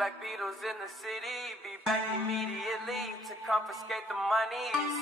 Black Beatles in the city, be back immediately to confiscate the monies.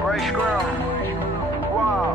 Ray Scrum. Wow.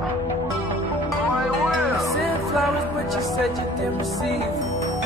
My will. Sent flowers, but you said you didn't receive them.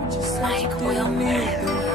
But you said Mike you didn't need them.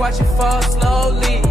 Watch it fall slowly.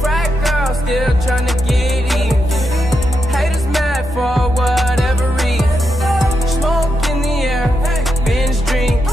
Frat girl still trying to get even. Haters mad for whatever reason. Smoke in the air, binge drinking.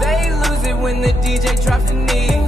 They lose it when the DJ drops the knee.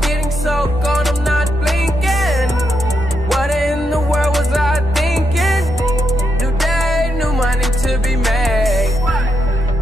Getting so gone, I'm not blinking. What in the world was I thinking? New day, new money to be made.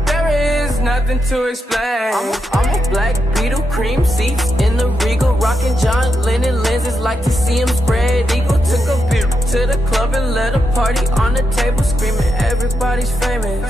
There is nothing to explain. I'm a, I'm a black Beatle, Like to see him spread eagle. Took a beer to the club and let a party on the table, screaming everybody's famous.